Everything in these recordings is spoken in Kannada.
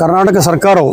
ಕರ್ನಾಟಕ ಸರ್ಕಾರವು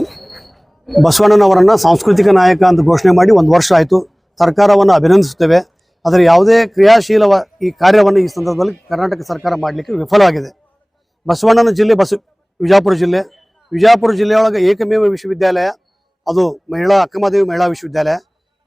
ಬಸವಣ್ಣನವರನ್ನು ಸಾಂಸ್ಕೃತಿಕ ನಾಯಕ ಅಂತ ಘೋಷಣೆ ಮಾಡಿ ಒಂದು ವರ್ಷ ಆಯಿತು. ಸರ್ಕಾರವನ್ನು ಅಭಿನಂದಿಸುತ್ತೇವೆ. ಆದರೆ ಯಾವುದೇ ಕ್ರಿಯಾಶೀಲವ ಈ ಕಾರ್ಯವನ್ನು ಈ ಸಂದರ್ಭದಲ್ಲಿ ಕರ್ನಾಟಕ ಸರ್ಕಾರ ಮಾಡಲಿಕ್ಕೆ ವಿಫಲವಾಗಿದೆ ಬಸವಣ್ಣನ ಜಿಲ್ಲೆ ಬಸ ವಿಜಾಪುರ ಜಿಲ್ಲೆ. ವಿಜಾಪುರ ಜಿಲ್ಲೆಯೊಳಗೆ ಏಕಮೇವ ವಿಶ್ವವಿದ್ಯಾಲಯ. ಅದು ಮಹಿಳಾ ಅಕ್ಕಮಹಾದೇವಿ ಮಹಿಳಾ ವಿಶ್ವವಿದ್ಯಾಲಯ.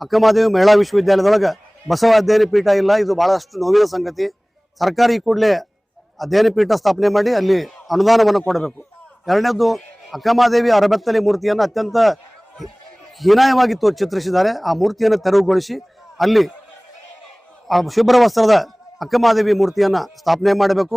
ಅಕ್ಕಮಹಾದೇವಿ ಮಹಿಳಾ ವಿಶ್ವವಿದ್ಯಾಲಯದೊಳಗೆ ಬಸವ ಅಧ್ಯಯನ ಪೀಠ ಇಲ್ಲ. ಇದು ಭಾಳಷ್ಟು ನೋವಿನ ಸಂಗತಿ. ಸರ್ಕಾರ ಈ ಕೂಡಲೇ ಅಧ್ಯಯನ ಪೀಠ ಸ್ಥಾಪನೆ ಮಾಡಿ ಅಲ್ಲಿ ಅನುದಾನವನ್ನು ಕೊಡಬೇಕು. ಎರಡನೇದ್ದು ಅಕ್ಕಮಾದೇವಿ ಅರಬೆತ್ತಲೆ ಮೂರ್ತಿಯನ್ನು ಅತ್ಯಂತ ಹೀನಾಯವಾಗಿ ತೋ ಚಿತ್ರಿಸಿದ್ದಾರೆ. ಆ ಮೂರ್ತಿಯನ್ನು ತೆರವುಗೊಳಿಸಿ ಅಲ್ಲಿ ಆ ಶುಭ್ರ ವಸ್ತ್ರದ ಅಕ್ಕಮಾದೇವಿ ಮೂರ್ತಿಯನ್ನು ಸ್ಥಾಪನೆ ಮಾಡಬೇಕು.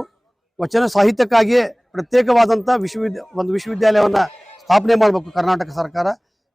ವಚನ ಸಾಹಿತ್ಯಕ್ಕಾಗಿಯೇ ಪ್ರತ್ಯೇಕವಾದಂಥ ವಿಶ್ವವಿದ್ಯ, ಒಂದು ವಿಶ್ವವಿದ್ಯಾಲಯವನ್ನು ಸ್ಥಾಪನೆ ಮಾಡಬೇಕು ಕರ್ನಾಟಕ ಸರ್ಕಾರ.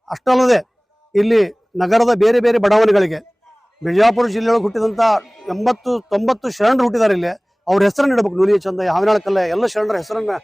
ಅಷ್ಟಲ್ಲದೆ ಇಲ್ಲಿ ನಗರದ ಬೇರೆ ಬೇರೆ ಬಡಾವಣೆಗಳಿಗೆ, ಬಿಜಾಪುರ ಜಿಲ್ಲೆಯೊಳಗೆ ಹುಟ್ಟಿದಂಥ ಎಂಬತ್ತು ತೊಂಬತ್ತು ಶರಣರು ಹುಟ್ಟಿದ್ದಾರೆ ಇಲ್ಲಿ. ಅವ್ರ ಹೆಸರನ್ನು ಇಡಬೇಕು ನುಲಿಯ ಚಂದ ಹಾವಿನಾಳ ಕಲ್ಲ, ಎಲ್ಲ ಶರಣರ ಹೆಸರನ್ನ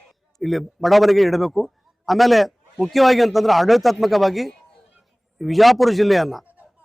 ಇಲ್ಲಿ ಬಡವರಿಗೆ ಇಡಬೇಕು. ಆಮೇಲೆ ಮುಖ್ಯವಾಗಿ ಅಂತಂದ್ರೆ ಆಡಳಿತಾತ್ಮಕವಾಗಿ ವಿಜಾಪುರ ಜಿಲ್ಲೆಯನ್ನ,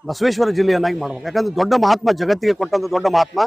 ಬಸವೇಶ್ವರ ಜಿಲ್ಲೆಯನ್ನಾಗಿ ಮಾಡಬೇಕು. ಯಾಕಂದ್ರೆ ದೊಡ್ಡ ಮಹಾತ್ಮ, ಜಗತ್ತಿಗೆ ಕೊಟ್ಟಂತ ದೊಡ್ಡ ಮಹಾತ್ಮ,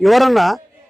ಇವರನ್ನ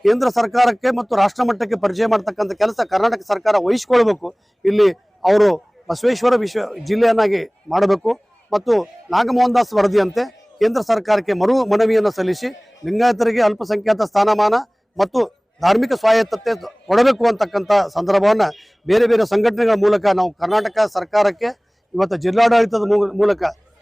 ಕೇಂದ್ರ ಸರ್ಕಾರಕ್ಕೆ ಮತ್ತು ರಾಷ್ಟ್ರ ಮಟ್ಟಕ್ಕೆ ಪರಿಚಯ ಮಾಡ್ತಕ್ಕಂಥ ಕೆಲಸ ಕರ್ನಾಟಕ ಸರ್ಕಾರ ವಹಿಸ್ಕೊಳ್ಬೇಕು. ಇಲ್ಲಿ ಅವರು ಬಸವೇಶ್ವರ ವಿಶ್ವ ಜಿಲ್ಲೆಯನ್ನಾಗಿ ಮಾಡಬೇಕು. ಮತ್ತು ನಾಗಮೋಹನ್ ದಾಸ್ ವರದಿಯಂತೆ ಕೇಂದ್ರ ಸರ್ಕಾರಕ್ಕೆ ಮರು ಮನವಿಯನ್ನು ಸಲ್ಲಿಸಿ, ಲಿಂಗಾಯತರಿಗೆ ಅಲ್ಪಸಂಖ್ಯಾತ ಸ್ಥಾನಮಾನ ಮತ್ತು ಧಾರ್ಮಿಕ ಸ್ವಾಯತ್ತತೆ ಕೊಡಬೇಕು ಅಂತಕ್ಕಂಥ ಸಂದರ್ಭವನ್ನು ಬೇರೆ ಬೇರೆ ಸಂಘಟನೆಗಳ ಮೂಲಕ ನಾವು ಕರ್ನಾಟಕ ಸರ್ಕಾರಕ್ಕೆ ಇವತ್ತು ಜಿಲ್ಲಾಡಳಿತದ ಮೂಲಕ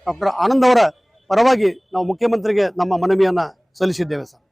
ಡಾಕ್ಟರ್ ಆನಂದ್ ಅವರ ಪರವಾಗಿ ನಾವು ಮುಖ್ಯಮಂತ್ರಿಗೆ ನಮ್ಮ ಮನವಿಯನ್ನು ಸಲ್ಲಿಸಿದ್ದೇವೆ ಸರ್.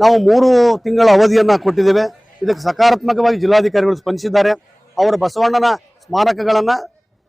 ನಾವು ಮೂರು ತಿಂಗಳ ಅವಧಿಯನ್ನು ಕೊಟ್ಟಿದ್ದೇವೆ. ಇದಕ್ಕೆ ಸಕಾರಾತ್ಮಕವಾಗಿ ಜಿಲ್ಲಾಧಿಕಾರಿಗಳು ಸ್ಪಂದಿಸಿದ್ದಾರೆ. ಅವರ ಬಸವಣ್ಣನ ಸ್ಮಾರಕಗಳನ್ನು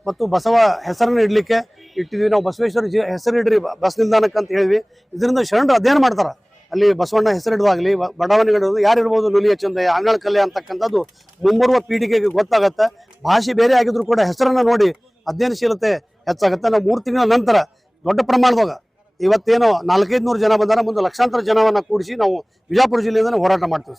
ಮತ್ತು ಬಸವ ಹೆಸರನ್ನು ಇಡಲಿಕ್ಕೆ ಇಟ್ಟಿದ್ವಿ ನಾವು ಬಸವೇಶ್ವರ ಜಿ ಹೆಸರು ಇಡ್ರಿ ಬ- ಬಸ್ ನಿಲ್ದಾಣಕ್ಕೆ ಅಂತ ಹೇಳಿದ್ವಿ. ಇದರಿಂದ ಶರಣರು ಅಧ್ಯಯನ ಮಾಡ್ತಾರ. ಅಲ್ಲಿ ಬಸವಣ್ಣ ಹೆಸರಿಡುವಾಗಲಿ ಬಡಾವಣೆಗಳಿರೋದು ಯಾರು ಇರ್ಬೋದು? ನುಲಿಯ ಚಂದಯ್ಯ ಅಂಗಳ ಕಲೆ ಅಂತಕ್ಕಂಥದ್ದು ಮುಂಬರುವ ಪೀಳಿಗೆಗೆ ಗೊತ್ತಾಗತ್ತೆ. ಭಾಷೆ ಬೇರೆ ಆಗಿದ್ರು ಕೂಡ ಹೆಸರನ್ನ ನೋಡಿ ಅಧ್ಯಯನಶೀಲತೆ ಹೆಚ್ಚಾಗುತ್ತೆ. ನಾವು ಮೂರು ತಿಂಗಳ ನಂತರ ದೊಡ್ಡ ಪ್ರಮಾಣದಾಗ ಇವತ್ತೇನೋ ನಾಲ್ಕೈದು ನೂರು ಜನ ಬಂದಾರ ಮುಂದೆ ಲಕ್ಷಾಂತರ ಜನವನ್ನ ಕೂಡಿಸಿ ನಾವು ವಿಜಯಪುರ ಜಿಲ್ಲೆಯಿಂದ ಹೋರಾಟ ಮಾಡ್ತೀವಿ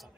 ಸರ್.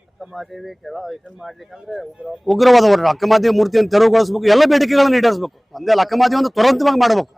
ಉಗ್ರವಾದ ಹೋರಾಟ ಅಕ್ಕಮಾದೇವಿ ಮೂರ್ತಿಯನ್ನು ತೆರವುಗೊಳಿಸಬೇಕು ಎಲ್ಲ ಬೇಡಿಕೆಗಳನ್ನು ಈಡೇರಿಸಬೇಕು. ಒಂದೇ ಅಕ್ಕಮಾದೇವಿ ಒಂದು ತುರಂತವಾಗಿ ಮಾಡಬೇಕು.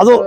ಅದು-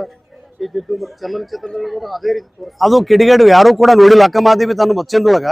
ಮತ್ತು ಚಲನಚಿತ್ರದಲ್ಲಿ ಅದೇ ರೀತಿ ತೋರಿಸ್ತಾರೆ. ಅದು ಕಿಡಿಗೇಡು ಯಾರು ಕೂಡ ನೋಡಿಲ್ಲ. ಅಕ್ಕಮಾದೇವಿ ತನ್ನ ಮತ್ಸ್ಯದೊಳಗ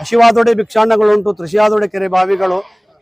ಹಸಿವಾದೊಡೆ ಭಿಕ್ಷಾಣ್ಣಗಳುಂಟು ತೃಷಿಯಾದೊಡೆ ಕೆರೆ ಬಾವಿಗಳು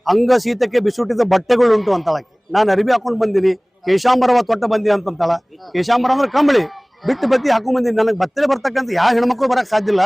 ಅಂಗ ಶೀತಕ್ಕೆ ಬಟ್ಟೆಗಳು ಬಟ್ಟೆಗಳುಂಟು ಅಂತಾಳಕ್ಕೆ. ನಾನು ಅರಿವಿ ಹಾಕೊಂಡು ಬಂದಿನಿ. ಕೇಶಾಂಬರವ ತೊಟ್ಟ ಬಂದಿ ಅಂತಂತಾಳ. ಕೇಶಾಂಬರ ಅಂದ್ರೆ ಕಂಬಳಿ. ಬಿಟ್ಟು ಬತ್ತಿ ಹಾಕೊಂಡ್ ಬಂದಿನಿ. ನನಗೆ ಬತ್ತಲೆ ಬರ್ತಕ್ಕಂಥ ಯಾವ ಹೆಣ್ಮಕ್ಳು ಬರಕ್ ಸಾಧ್ಯ ಇಲ್ಲ.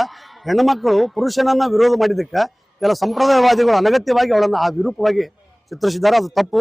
ಹೆಣ್ಮಕ್ಳು ಪುರುಷನನ್ನ ವಿರೋಧ ಮಾಡಿದ್ದಕ್ಕೆ ಕೆಲ ಸಂಪ್ರದಾಯವಾದಿಗಳು ಅನಗತ್ಯವಾಗಿ ಅವಳನ್ನ ಆ ವಿರೂಪವಾಗಿ ಚಿತ್ರಿಸಿದ್ದಾರೆ. ಅದು ತಪ್ಪು.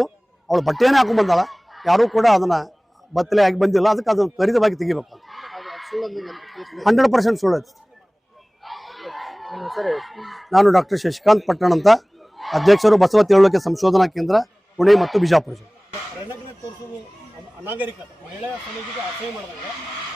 ಅವಳು ಬಟ್ಟೆಯನ್ನೇ ಹಾಕೊಂಡ್ ಬಂದಾಳ. ಯಾರೂ ಕೂಡ ಅದನ್ನ ಬತ್ತಲೆ ಆಗಿ ಬಂದಿಲ್ಲ, ಅದಕ್ಕೆ ಅದನ್ನು ತ್ವರಿತವಾಗಿ ತೆಗಿಬೇಕು. ಹಂಡ್ರೆಡ್ ಪರ್ಸೆಂಟ್ ಸುಳ್ಳು ನಾನು ಡಾಕ್ಟರ್ ಶಶಿಕಾಂತ್ ಪಟ್ಟಣ ಅಂತ, ಅಧ್ಯಕ್ಷರು ಬಸವ ತಿಳುವಳಿಕೆ ಸಂಶೋಧನಾ ಕೇಂದ್ರ, ಪುಣೆ ಮತ್ತು ಬಿಜಾಪುರ ಜಿಲ್ಲೆ ಅನಾಗರಿಕ, ಮಹಿಳಾ ಸಮಾಜಕ್ಕೆ ಅಸಹ್ಯ ಮಾಡಿದಾಗ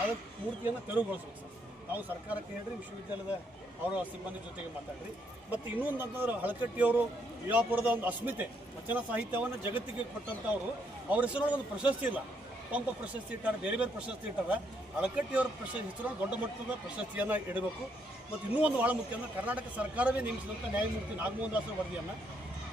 ಅದಕ್ಕೆ ಮೂರ್ತಿಯನ್ನು ತೆರವುಗೊಳಿಸ್ಬೇಕು ಸರ್. ನಾವು ಸರ್ಕಾರಕ್ಕೆ ಹೇಳ್ರಿ, ವಿಶ್ವವಿದ್ಯಾಲಯದ ಅವರ ಸಿಬ್ಬಂದಿ ಜೊತೆಗೆ ಮಾತಾಡ್ರಿ. ಮತ್ತು ಇನ್ನೊಂದು ಅಂತಂದ್ರೆ ಹಳಕಟ್ಟಿಯವರು, ಬಿಜಾಪುರದ ಒಂದು ಅಸ್ಮಿತೆ ವಚನ ಸಾಹಿತ್ಯವನ್ನು ಜಗತ್ತಿಗೆ ಕೊಟ್ಟಂಥವ್ರು, ಅವ್ರ ಹೆಸರೊಳಗೆ ಒಂದು ಪ್ರಶಸ್ತಿ ಇಲ್ಲ. ಪಂಪ ಪ್ರಶಸ್ತಿ ಇಟ್ಟಾರೆ, ಬೇರೆ ಬೇರೆ ಪ್ರಶಸ್ತಿ ಇಟ್ಟಾರೆ, ಅಳಕಟ್ಟಿಯವರ ಪ್ರಶಸ್ತಿ ಹೆಸರು ದೊಡ್ಡ ಮಟ್ಟದ ಪ್ರಶಸ್ತಿಯನ್ನು ಇಡಬೇಕು. ಮತ್ತು ಇನ್ನೂ ಒಂದು ಭಾಳ ಮುಖ್ಯ ಅಂದರೆ ಕರ್ನಾಟಕ ಸರ್ಕಾರವೇ ನೇಮಿಸಿದಂಥ ನ್ಯಾಯಮೂರ್ತಿ ನಾಗಮೋಹನ್ ದಾಸರ ವರದಿಯನ್ನು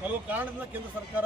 ಕೆಲವು ಕಾರಣದಿಂದ ಕೇಂದ್ರ ಸರ್ಕಾರ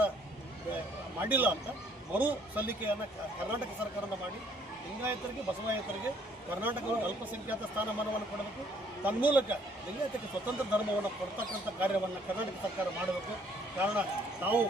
ಮಾಡಿಲ್ಲ ಅಂತ ಮರು ಸಲ್ಲಿಕೆಯನ್ನು ಕರ್ನಾಟಕ ಸರ್ಕಾರದ ಮಾಡಿ ಲಿಂಗಾಯತರಿಗೆ, ಬಸವಾಯತರಿಗೆ, ಕರ್ನಾಟಕವನ್ನು ಅಲ್ಪಸಂಖ್ಯಾತ ಸ್ಥಾನಮಾನವನ್ನು ಕೊಡಬೇಕು. ತನ್ಮೂಲಕ ಲಿಂಗಾಯತಕ್ಕೆ ಸ್ವತಂತ್ರ ಧರ್ಮವನ್ನು ಕೊಡ್ತಕ್ಕಂಥ ಕಾರ್ಯವನ್ನು ಕರ್ನಾಟಕ ಸರ್ಕಾರ ಮಾಡಬೇಕು. ಕಾರಣ ನಾವು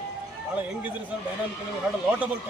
ಭಾಳ ಹೆಂಗಿದ್ರಿ sir dynamic had lot about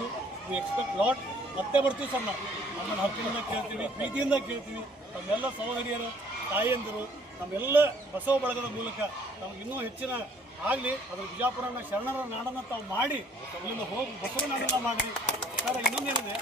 we expect lot ಮತ್ತೆ ಬರ್ತೀವಿ ಸರ್ ನಾವು. ನಮ್ಮನ್ನು ಹಕ್ಕಿನಿಂದ ಕೇಳ್ತೀವಿ, ಪ್ರೀತಿಯಿಂದ ಕೇಳ್ತೀವಿ. ನಮ್ಮೆಲ್ಲ ಸಹೋದರಿಯರು ತಾಯಿಯಂದಿರು ನಮ್ಮೆಲ್ಲ ಬಸವ ಬಳಗದ ಮೂಲಕ ನಮ್ಗೆ ಇನ್ನೂ ಹೆಚ್ಚಿನ ಆಗಲಿ, ಅದರ ಬಿಜಾಪುರನ ಶರಣರ ನಾಡನ್ನು ತಾವು ಮಾಡಿ ಅಲ್ಲಿಂದ ಹೋಗಿ ಬಸವ ನಾಡನ್ನ ಮಾಡಿ. ಸರ್ ಇನ್ನೊಂದೇನಿದೆ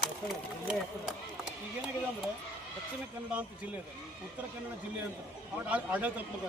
ಈಗೇನಾಗಿದೆ ಅಂದರೆ, ದಕ್ಷಿಣ ಕನ್ನಡ ಅಂತ ಜಿಲ್ಲೆ ಇದೆ. ಉತ್ತರ ಕನ್ನಡ ಜಿಲ್ಲೆ ಅಂತ. ಆಡ- ಆಡಳಿತಾತ್ಮಕ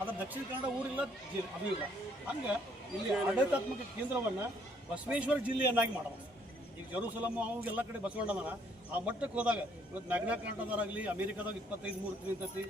ಅದರ ದಕ್ಷಿಣ ಕನ್ನಡ ಊರಿಲ್ಲ ಜಿ ಅದು ಇಲ್ಲ. ಹಂಗೆ ಇಲ್ಲಿ ಆಡಳಿತಾತ್ಮಕ ಕೇಂದ್ರವನ್ನು ಬಸವೇಶ್ವರ ಜಿಲ್ಲೆಯನ್ನಾಗಿ ಮಾಡಬೇಕು. ಈಗ ಜೆರೂಸಲಮ್ ಅವಾಗ ಎಲ್ಲ ಕಡೆ ಬಸವಣ್ಣನ ಆ ಮಟ್ಟಕ್ಕೆ ಹೋದಾಗ ಇವತ್ತು ಮ್ಯಾಗ್ನಾ ಕಾರ್ಟದಾಗಲಿ ಅಮೇರಿಕಾದಾಗ ಇಪ್ಪತ್ತೈದು ಮೂರ್ತಿ ನಿಂತೈತಿ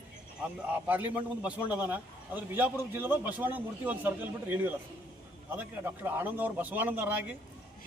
ಆ ಪಾರ್ಲಿಮೆಂಟ್ ಒಂದು ಬಸವಣ್ಣದಾನ. ಅದ್ರ ಬಿಜಾಪುರ ಜಿಲ್ಲೆದಾಗ ಬಸವಣ್ಣ ಮೂರ್ತಿ ಒಂದು ಸರ್ಕಲ್ ಬಿಟ್ಟರೆ ಏನೂ ಇಲ್ಲ ಅದಕ್ಕೆ ಡಾಕ್ಟರ್ ಆನಂದ್ ಅವರು ಬಸವಾನಂದರಾಗಿ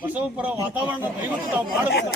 ಬಸವಪುರ ವಾತಾವರಣ ದಯವಿಟ್ಟು ನಾವು ಮಾಡಬೇಕು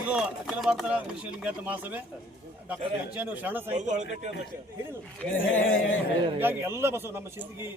ಇದು ಅಖಿಲ ಭಾರತ ವಿಶ್ವಲಿಂಗಾಯತ ಮಹಾಸಭೆ ಡಾಕ್ಟರ್ ಪಂಚಾಯತ್ ಶರಣ ಸಾಹಿತ್ಯ ಹೀಗಾಗಿ ಎಲ್ಲ ಬಸವ ನಮ್ಮ ಸಿಂದಗಿ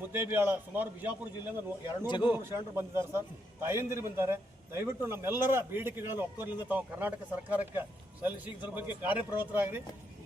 ಮುದ್ದೇಬಿಯಾಳ ಸುಮಾರು ಬಿಜಾಪುರ ಜಿಲ್ಲೆಯಿಂದ ಎರಡು ನೂರು ಶರಣರು ಬಂದಿದ್ದಾರೆ ಸರ್. ತಾಯಂದಿರು ಬಂದಿದ್ದಾರೆ. ದಯವಿಟ್ಟು ನಮ್ಮೆಲ್ಲರ ಬೇಡಿಕೆಗಳನ್ನು ಒಕ್ಕೋರ್ಲಿಂದ ತಾವು ಕರ್ನಾಟಕ ಸರ್ಕಾರಕ್ಕೆ ಸಲ್ಲಿಸಿ ಇದ್ರ ಬಗ್ಗೆ ಕಾರ್ಯಪ್ರವೃತ್ತರಾಗ್ರಿ.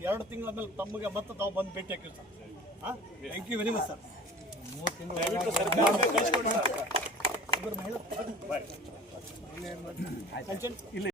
ಎರಡು ತಿಂಗಳ ಮೇಲೆ ತಮಗೆ ಮತ್ತೆ ತಾವು ಬಂದು ಭೇಟಿ ಹಾಕಿವಿ ಸರ್. ಹಾಂ? Thank you very much sir ಮೂರು ಸರ್.